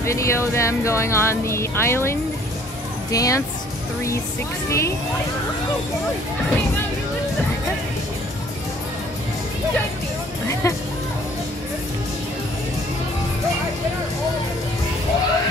video them going on the Island Dance 360.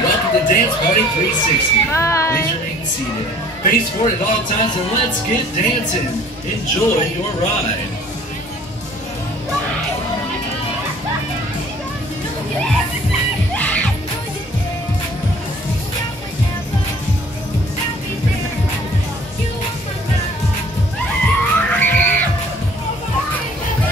Welcome to Dance Party 360. Hi. Please remain seated. Face forward at all times and let's get dancing. Enjoy your ride.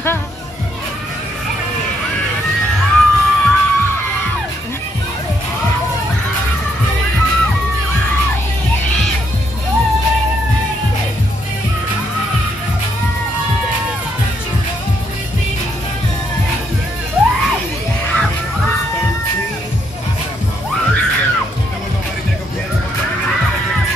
哈 哈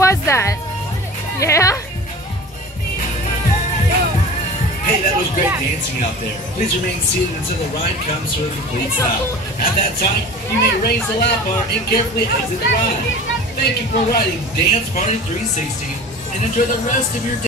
was that? Yeah? Hey, that was great dancing out there. Please remain seated until the ride comes to a complete stop. At that time, you may raise the lap bar and carefully exit the ride. Thank you for riding Dance Party 360 and enjoy the rest of your day.